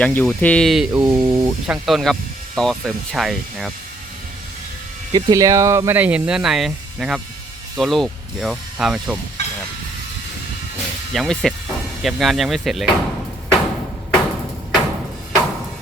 ยังอยู่ที่อูช่างต้นครับต่อเสริมชัยนะครับ คลิปที่แล้วไม่ได้เห็นเนื้อในนะครับ ตัวลูกเดี๋ยวพามาชมนะครับนี่ยังไม่เสร็จ เก็บงานยังไม่เสร็จเลยครับ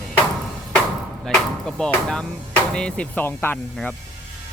นี่ได้กระบอกดำตัวนี้ 12 ตันนะครับ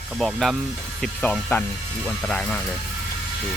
กระบอกดำ12 ตันอูอันตรายมากเลยดู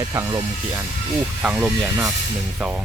ช้ถังลมกี่อัน อู้ถังลมใหญ่มากหนึ่งสอง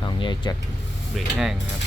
ถังใหญ่จัดเบรกแห้งนะครับ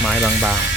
ไม้บางๆ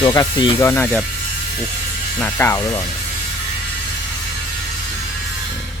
ตัวกัสซีก็น่าจะหน้าเก้าหรือเปล่าเนี่ย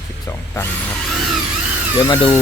สิบสองตันนะครับ เดี๋ยวมาดู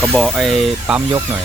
กระบอกไอ้ปั๊มยกหน่อย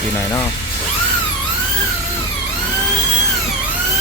อยู่ไหนเนาะ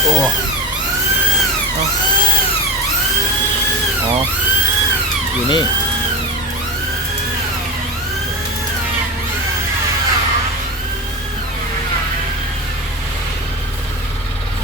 โอ้เอ้าอ๋ออยู่นี่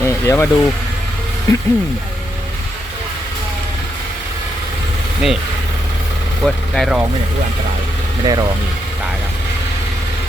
นี่เดี๋ยวมาดู นี่เว้ยได้รองไหมเนี่ยออันตราย ไม่ได้รองอีกตายแล้ว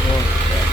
โอ้เดี๋ยว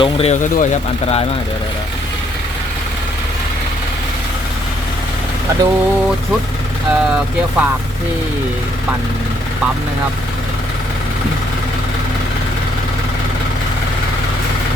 ลงเร็วซะด้วยครับ อันตรายมากเดี๋ยวเดี๋ยวมาดูชุดเเกียร์ฝากที่ปั่นปั๊มนะครับ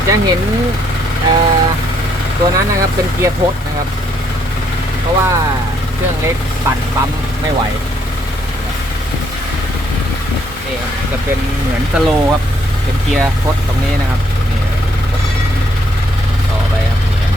จะเห็นตัวนั้นนะครับเป็นเกียร์พดนะครับ เพราะว่าเครื่องเล็กปั่นปั๊มไม่ไหวนี่ครับจะเป็นเหมือนสโลครับ เป็นเกียร์พดตรงนี้นะครับนี่ต่อไปครับนี่ครับ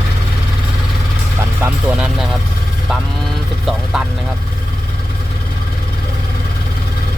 ปั่นปั๊ มตัวนั้นนะครับ ปั๊ม 12 ตันนะครับ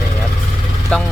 นี่ครับ ต้อง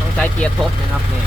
ต้องใช้เกียร์ทดนะครับนี่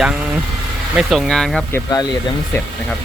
ยังไม่ส่งงานครับ เก็บรายละเอียดยังไม่เสร็จนะครับ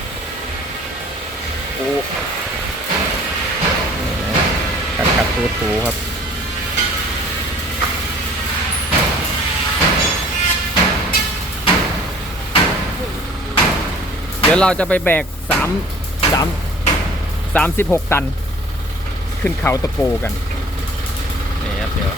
โอ้กัดกัดถูถูครับ เดี๋ยวเราจะไปแบกสามสามสามสิบหกตัน ขึ้นเขาตะโกกันนี่ครับเดี๋ยว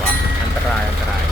ว้าอันตรายอันตราย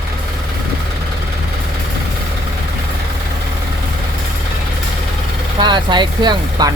ถ้าใช้เครื่องปั่น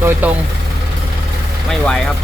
โดยตรงไม่ไหวครับ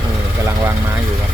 โอ้กำลังวางไม้อยู่ครับ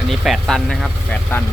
อันนี้ 8 ตันนะครับ 8 ตัน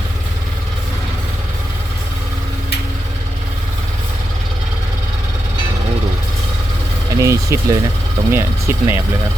โอ้ดู อันนี้ชิดเลยนะ ตรงเนี้ยชิดแหนบเลยครับ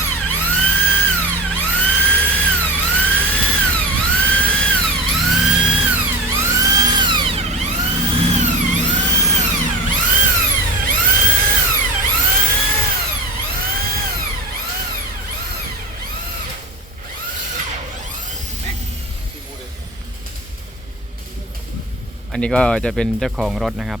อันนี้ก็จะเป็นเจ้าของรถนะครับ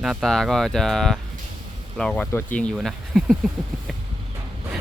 หน้าตาก็จะหล่อกว่าตัวจริงอยู่นะ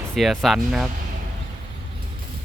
เสียสันนะครับ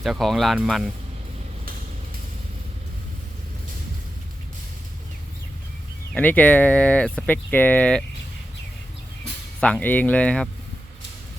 เจ้าของลานมัน อันนี้แกสเปคแกสั่งเองเลยนะครับ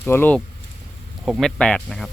ตัวลูก6เมตร8นะครับ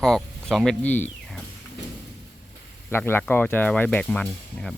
คอก2เมตรยี่นะครับ หลักๆก็จะไว้แบกมันนะครับ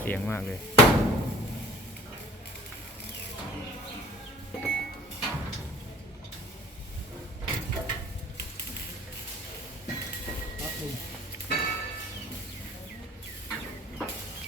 เสียงมากเลย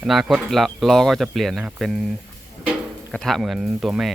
อนาคตล้อล้อก็จะเปลี่ยนนะครับเป็น กระทะเหมือนตัวแม่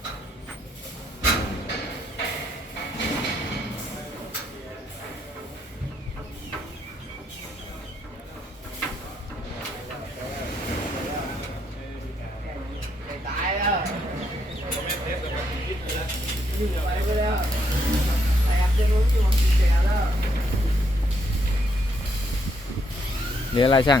ออะไรช่าง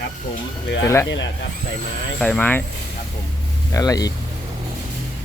ครับผมเหลือเสร็จแล้ว นี่แหละครับใส่ไม้ใส่ไม้ ครับผมแล้วอะไรอีก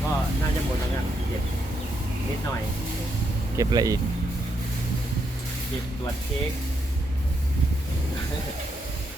ก็น่าจะหมดแล้วครับเก็บนิดหน่อยเก็บอะไรอีก เก็บตรวจเช็ค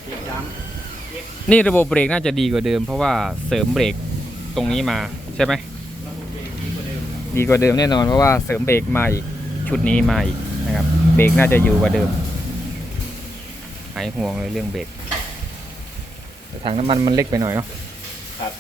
เก็บดำเช็คนี่ระบบเบรกน่าจะดีกว่าเดิม เพราะว่าเสริมเบรกตรงนี้มาใช่ไหม ระบบเบรกดีกว่าเดิมครับดีกว่าเดิมแน่นอนเพราะว่าเสริมเบรกมาอีกชุดนี้มาอีกนะครับเบรกน่าจะอยู่กว่าเดิม หายห่วงเลยเรื่องเบรกแต่ถังน้ำมันมันเล็กไปหน่อยเนาะครับ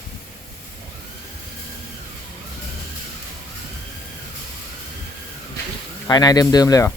ภายในเดิมๆเลยเหรอ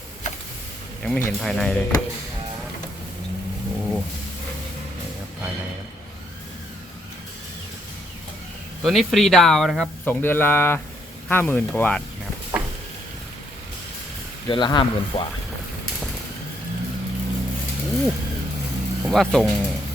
ยังไม่เห็นภายในเลยดิมครับโอ้นี่ครับภายในครับ ตัวนี้ฟรีดาวน์นะครับส่งเดือนละห้าหมื่นกว่าบาทนะครับ เดือนละห้าหมื่นกว่าอู้ ผมว่าส่ง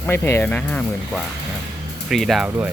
ไม่แพงนะห้าหมื่นกว่านะครับฟรีดาวน์ด้วย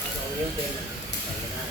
เอาเลี้ยงเต็มใส่ไม่ได้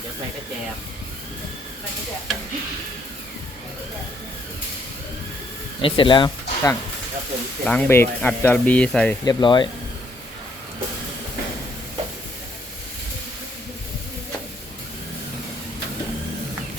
เดี๋ยวใส่กระแจบนี่เสร็จแล้วช่างครับผมสจล้างเบรกยอัดจารบีใส่เรียบร้อย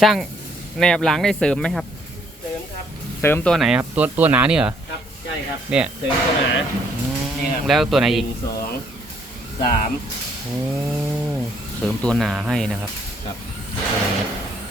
ช่างแนบหลังได้เสริมไหมครับ เสริมครับ เสริมตัวไหนครับ ตัวตัวหนานี่เหรอครับ ใช่ครับ เนี่ยเสริมขนาดนี่ครับแล้วตัวไหนหอีกนึ่งสองสามโอ้เสริมตัวหนาให้นะครับ ครับ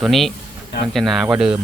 ตัวนี้ครับ มันจะหนากว่าเดิม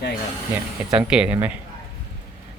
ใช่ครับเนี่ยเห็นสังเกตเห็นไหม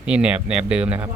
นี่แหนบแหนบเดิมนะครับ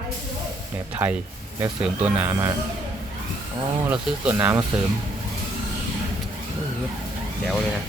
แหนบไทยแล้วเสริมตัวหนามาอ๋อเราซื้อตัวหนามาเสริมเออเดี๋ยวเลยนะ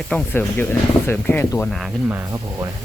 ไม่ต้องเสริมเยอะนะเสริมแค่ตัวหนาขึ้นมาก็พอนะ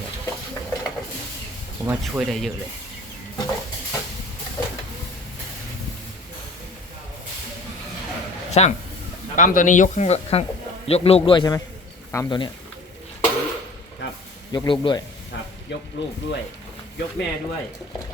ผมว่าช่วยได้เยอะเลยช่างปั๊มตัวนี้ยกข้างข้างยกลูกด้วยใช่ไหมปั๊มตัวเนี้ยครับ ยกลูกด้วยครับ ยกลูกด้วย ยกแม่ด้วย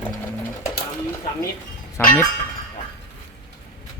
อืมทำสามนิดสามนิดครับ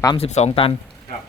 ปั๊มสิบสองตันครับ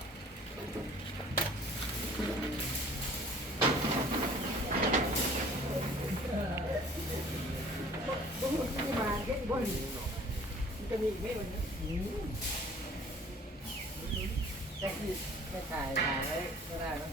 ไม่ถ่ายถ่ายไว้ก็ได้มั้ง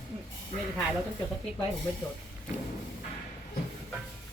ไม่ได้ถ่ายเราต้องจดสติ๊กไว้ผมไม่จด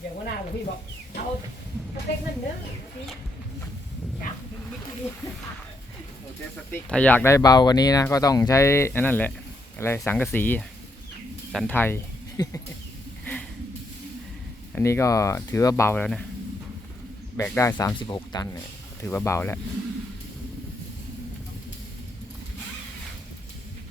อย่างว่าหน้าหลวงพี่บอกเอาสติ๊กนั่นเนื้อะพี่จับวิธีนี้ถ้าอยากได้เบากว่านี้นะ ก็ต้องใช้อันนั้นแหละ อะไรสังกะสี สันไทย อันนี้ก็ถือว่าเบาแล้วนะ แบกได้ 36 ตันเนี่ยถือว่าเบาแล้ว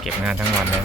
เก็บงานทั้งวันเลย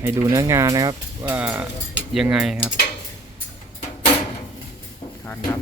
ให้ดูเนื้องานนะครับว่ายังไงครับทานครับ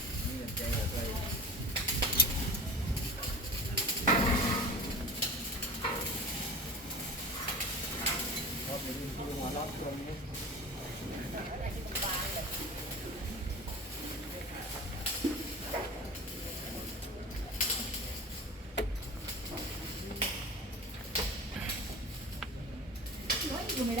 ดูไม่ได้เหรอขยับไปไม่ได้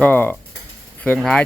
ก็เฟืองท้าย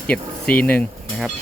741นะครับ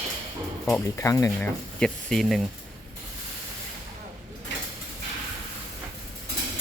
ออกอีกครั้งหนึ่งนะครับ741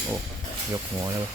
โอ้ยกหัวแล้ว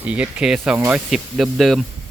CHK 210 เดิมๆ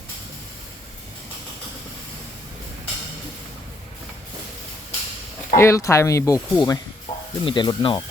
เอ๊ะรถไทยมันมีโบคู่ไหมหรือมีแต่รถนอก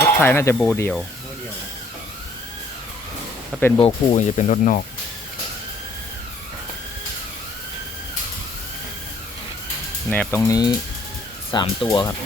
รถไทยน่าจะโบเดียวมือเดียว ถ้าเป็นโบคู่จะเป็นรถนอกแหนบตรงนี้สามตัวครับ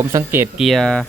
ผมสังเกตเกียร์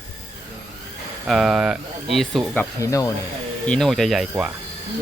เอ่ออีสุกับฮีโน่เนี่ยฮีโน่จะใหญ่กว่า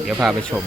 เดี๋ยวพาไปชม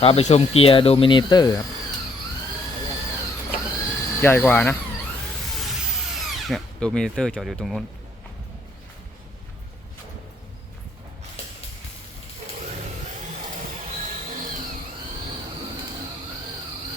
พาไปชมเกียร์โดมิเนเตอร์ครับ ใหญ่กว่านะ เนี่ยโดมิเนเตอร์จอดอยู่ตรงนู้น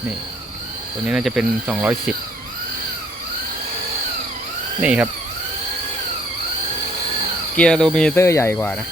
นี่ ตัวนี้น่าจะเป็น 210 นี่ครับ เกียร์โดมิเนเตอร์ใหญ่กว่านะ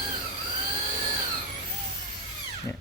เนี่ย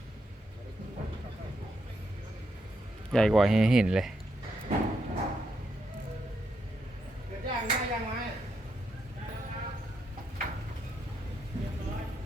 ใหญ่กว่าเห็นเลย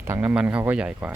ถังน้ำมันเขาก็ใหญ่กว่า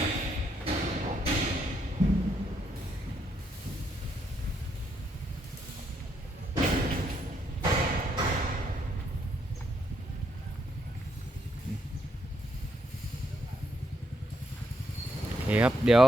ครับ เดี๋ยว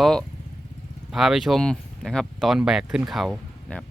พาไปชมนะครับ ตอนแบกขึ้นเขานะครับ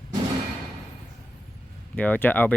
เดี๋ยวจะเอาไป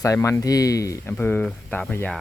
ใส่มันที่อำเภอตาพยา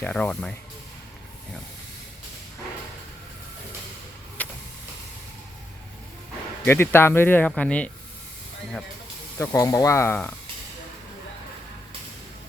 จะรอดไหมนะครับเดี๋ยวติดตามเรื่อยๆครับคันนี้นะครับ เจ้าของบอกว่า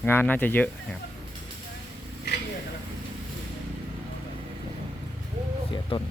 งานน่าจะเยอะนะครับ เสีย ต้น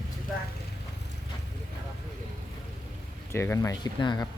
เจอกันใหม่คลิปหน้าครับ